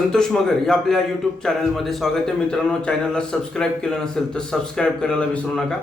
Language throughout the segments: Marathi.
संतोष मगर या आपल्या यूट्यूब चॅनलमध्ये स्वागत आहे. मित्रांनो चॅनलला सबस्क्राईब केलं नसेल तर सबस्क्राईब करायला विसरू नका.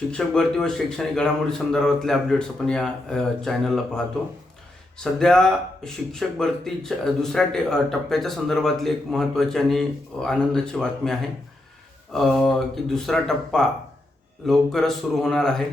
शिक्षक भरती व शैक्षणिक घडामोडी संदर्भातले अपडेट्स आपण या चॅनलला पाहतो. सध्या शिक्षक भरतीच्या दुसऱ्या टे टप्प्याच्या संदर्भातली एक महत्त्वाची आणि आनंदाची बातमी आहे. की दुसरा टप्पा लवकरच सुरू होणार आहे.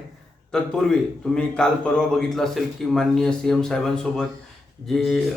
तत्पूर्वी तुम्ही काल परवा बघितलं असेल की माननीय सी एम साहेबांसोबत जी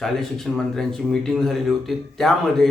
शालेय शिक्षण मंत्र्यांची मीटिंग झालेली होती त्यामध्ये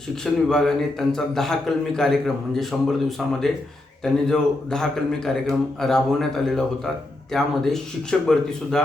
शिक्षण विभागाने त्यांचा दहा कलमी कार्यक्रम म्हणजे शंभर दिवसामध्ये त्यांनी जो दहा कलमी कार्यक्रम राबवण्यात आलेला होता त्यामध्ये शिक्षक भरतीसुद्धा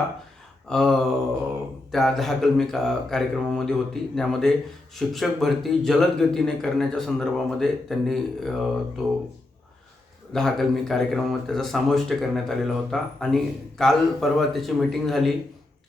त्या दहा कलमी का कार्यक्रमामध्ये होती. त्यामध्ये शिक्षक भरती जलद गतीने करण्याच्या संदर्भामध्ये त्यांनी तो दहा कलमी कार्यक्रमामध्ये त्याचा समाविष्ट करण्यात आलेला होता. आणि काल परवा त्याची मीटिंग झाली.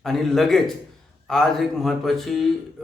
आणि लगेच आज एक महत्त्वाची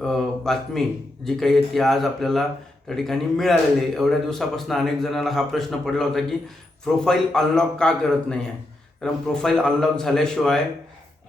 बातमी जी काही आहे ती आज आपल्याला त्या ठिकाणी मिळालेली आहे. एवढ्या दिवसापासून अनेक जणांना हा प्रश्न पडला होता की प्रोफाईल अनलॉक का करत नाही आहे? कारण प्रोफाईल अनलॉक झाल्याशिवाय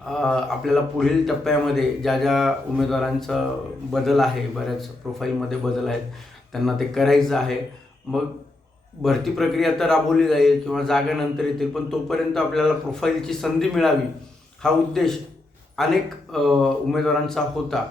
आपल्याला पुढील टप्प्यामध्ये ज्या ज्या उमेदवारांचं बदल आहे बऱ्याच प्रोफाईलमध्ये बदल आहेत त्यांना ते करायचं आहे. मग भरती प्रक्रिया तर राबवली जाईल किंवा जागा नंतर येतील पण तोपर्यंत आपल्याला प्रोफाईलची संधी मिळावी हा उद्देश अनेक उमेदवारांचा होता.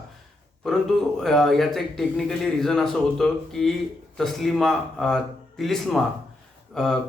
परंतु याचं एक टेक्निकली रिझन असं होतं की Taslima Tilisma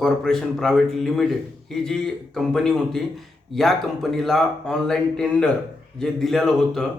corporation private limited ही जी कंपनी होती या कंपनीला ऑनलाईन टेंडर जे दिलेलं होतं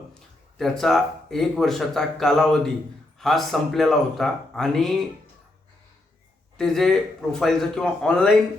त्याचा एक वर्षाचा कालावधी हा संपलेला होता आणि ते जे प्रोफाईलचं किंवा ऑनलाईन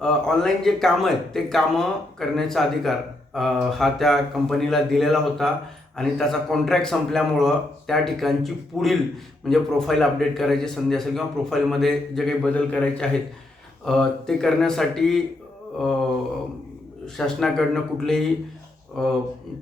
ऑनलाईन जे कामं आहेत ते कामं करण्याचा अधिकार हा त्या कंपनीला दिलेला होता आणि त्याचा कॉन्ट्रॅक्ट संपल्यामुळं त्या ठिकाणची पुढील म्हणजे प्रोफाईल अपडेट करायची संधी असेल किंवा प्रोफाईलमध्ये जे काही बदल करायचे आहेत ते करण्यासाठी शासनाकडनं कुठलेही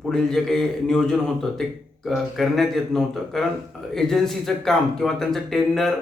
पुढील जे काही नियोजन होतं ते क- करण्यात येत नव्हतं. कारण एजन्सीचं काम किंवा त्यांचं टेंडर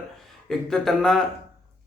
एक तर त्यांना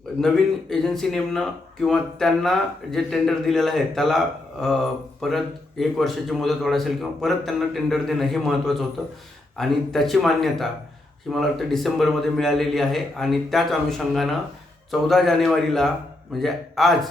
नवीन एजन्सी नेमणं किंवा त्यांना जे टेंडर दिलेलं आहे त्याला परत एक वर्षाची मुदतवाढ असेल किंवा परत त्यांना टेंडर देणं हे महत्त्वाचं होतं. आणि त्याची मान्यता ही मला वाटतं डिसेंबरमध्ये मिळालेली आहे. आणि त्याच अनुषंगानं चौदा जानेवारीला म्हणजे आज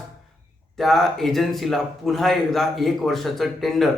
त्या एजन्सीला पुन्हा एकदा एक वर्षाचं टेंडर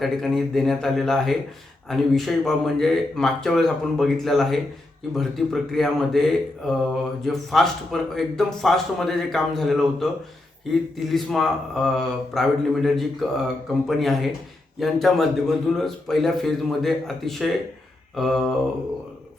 त्या ठिकाणी देण्यात आलेलं आहे. आणि विशेष बाब म्हणजे मागच्या वेळेस आपण बघितलेलं आहे की भरती प्रक्रियामध्ये जे फास्ट पर एकदम फास्टमध्ये जे काम झालेलं होतं ही तिलिस्मा प्रायव्हेट लिमिटेड जी क कंपनी आहे यांच्या माध्यमातूनच पहिल्या फेजमध्ये अतिशय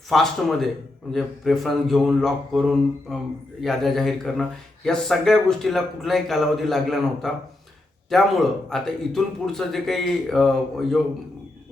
फास्टमध्ये म्हणजे प्रेफरन्स घेऊन लॉक करून याद्या जाहीर करणं या सगळ्या गोष्टीला कुठलाही कालावधी लागला नव्हता. त्यामुळं आता इथून पुढचं जे काही यो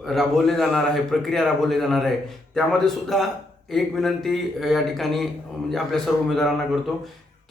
राबवले जाणार आहे प्रक्रिया राबवली जाणार आहे त्यामध्ये सुद्धा एक विनंती या ठिकाणी म्हणजे आपल्या सर्व उमेदवारांना करतो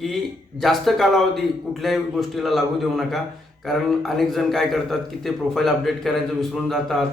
की जास्त कालावधी कुठल्याही गोष्टीला लागू देऊ नका. कारण अनेक जण काय करतात की ते प्रोफाईल अपडेट करायचं विसरून जातात.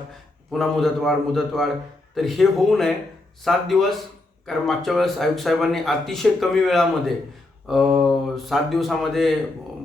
पुन्हा मुदतवाढ मुदतवाढ. तर हे होऊ नये. सात दिवस कारण मागच्या वेळेस आयुक्त साहेबांनी अतिशय कमी वेळामध्ये सात दिवसामध्ये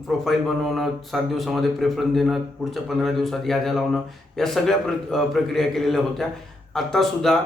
प्रोफाईल बनवणं सात दिवसामध्ये प्रेफरन्स देणं पुढच्या पंधरा दिवसात याद्या लावणं या सगळ्या प्र प्रक्रिया केलेल्या होत्या. आत्तासुद्धा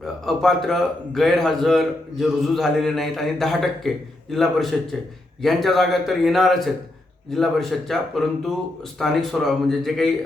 अपात्र गैरहजर जे रुजू झालेले नाहीत आणि दहा टक्के जिल्हा परिषदचे. यांच्या जागा तर येणारच आहेत जिल्हा परिषदच्या परंतु स्थानिक स्वरा म्हणजे जे काही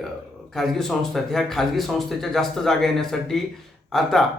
खाजगी संस्था आहेत ह्या खाजगी संस्थेच्या जास्त जागा येण्यासाठी आता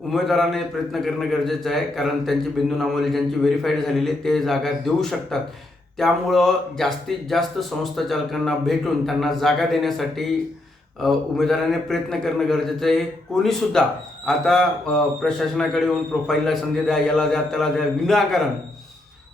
उमेदवाराने प्रयत्न करणं गरजेचं आहे कारण त्यांची बिंदू नामावली ज्यांची व्हेरीफाईड झालेली आहे ते जागा देऊ शकतात. त्यामुळं जास्तीत जास्त संस्था चालकांना भेटून त्यांना जागा देण्यासाठी उमेदवाराने प्रयत्न करणं गरजेचं आहे. कोणीसुद्धा आता प्रशासनाकडे येऊन प्रोफाईलला संधी द्या याला द्या त्याला द्या विनाकारण.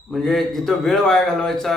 म्हणजे जिथं वेळ वाया घालवायचा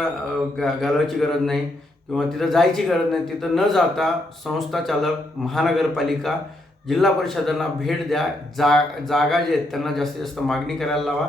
घालवायची गरज नाही किंवा तिथं जायची गरज नाही तिथं न जाता संस्था चालक महानगरपालिका जिल्हा परिषदांना भेट द्या. जा जागा जे आहेत त्यांना जास्तीत जास्त मागणी करायला लावा.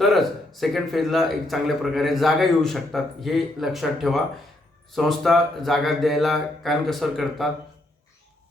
तरच सेकंड फेजला एक चांगल्या प्रकारे जागा येऊ शकतात हे लक्षात ठेवा. संस्था जागा द्यायला कानकसर करतात.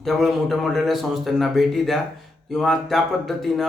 त्यामुळे मोठ्या मोठ्या संस्थांना भेटी द्या किंवा त्या पद्धतीनं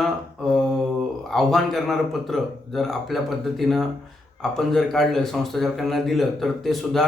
आव्हान करणारं पत्र जर आपल्या पद्धतीनं आपण जर काढलं संस्थाचालकांना दिलं तर ते सुद्धा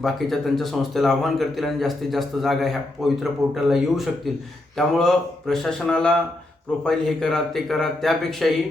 बाकीच्या त्यांच्या संस्थेला आव्हान करतील आणि जास्तीत जास्त जागा ह्या पवित्र पोर्टलला येऊ शकतील. त्यामुळं प्रशासनाला प्रोफाईल हे करा ते करा त्यापेक्षाही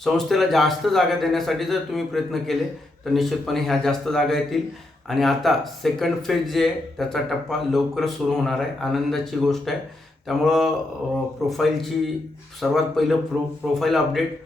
संस्थेला जास्त जागा देण्यासाठी जर तुम्ही प्रयत्न केले तर निश्चितपणे ह्या जास्त जागा येतील. आणि आता सेकंड फेज जे आहे त्याचा टप्पा लवकरच सुरू होणार आहे. आनंदाची गोष्ट आहे. त्यामुळं प्रोफाईलची सर्वात पहिलं प्रो प्रोफाईल अपडेट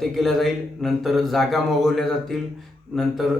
ते केल्या जाईल. नंतर जागा मागवल्या जातील. नंतर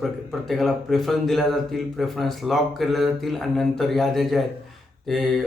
प्र प्रत्येकाला प्रेफरन्स दिल्या जातील. प्रेफरन्स लॉक केल्या जातील. आणि नंतर याद्या ज्या आहेत ते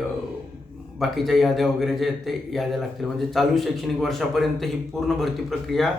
बाकीच्या याद्या वगैरे जे आहेत ते याद्या लागतील. म्हणजे चालू शैक्षणिक वर्षापर्यंत ही पूर्ण भरती प्रक्रिया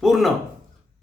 पूर्ण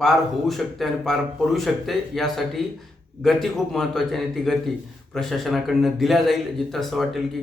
पार होऊ शकते आणि पार पडू शकते यासाठी गती खूप महत्त्वाची आणि ती गती प्रशासनाकडनं दिल्या जाईल. जिथं असं वाटेल की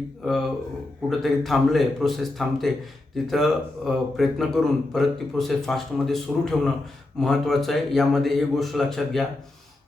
कुठंतरी थांबले प्रोसेस थांबते तिथं प्रयत्न करून परत ती प्रोसेस फास्टमध्ये सुरू ठेवणं महत्त्वाचं आहे. यामध्ये एक गोष्ट लक्षात घ्या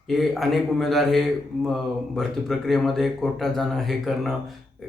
की अनेक उमेदवार हे भरती प्रक्रियेमध्ये कोर्टात जाणं हे करणं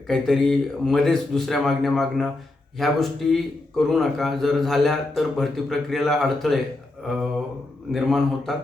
काहीतरी मध्येच दुसऱ्या मागण्या मागणं ह्या गोष्टी करू नका. जर झाल्या तर भरती प्रक्रियेला अडथळे निर्माण होतात.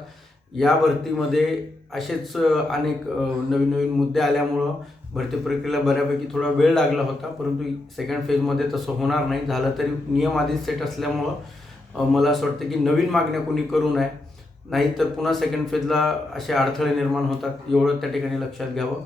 या भरतीमध्ये असेच अनेक नवीन नवीन मुद्दे आल्यामुळं भरती प्रक्रियेला बऱ्यापैकी थोडा वेळ लागला होता परंतु सेकंड फेजमध्ये तसं होणार नाही. झालं तरी नियम आधीच सेट असल्यामुळं मला असं वाटतं की नवीन मागण्या कोणी करू नये. नाही तर पुन्हा सेकंड फेजला असे अडथळे निर्माण होतात. एवढं त्या ठिकाणी लक्षात घ्यावं.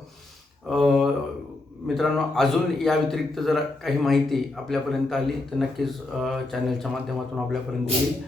मित्रांनो अजून या व्यतिरिक्त जर काही माहिती आपल्यापर्यंत आली तर नक्कीच चॅनलच्या माध्यमातून आपल्यापर्यंत येईल.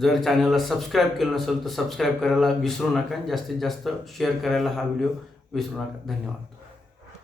जर चॅनलला सबस्क्राईब केलं नसेल तर सबस्क्राईब करायला विसरू नका जास्तीत जास्त शेअर करायला हा व्हिडिओ विसरू नका. धन्यवाद.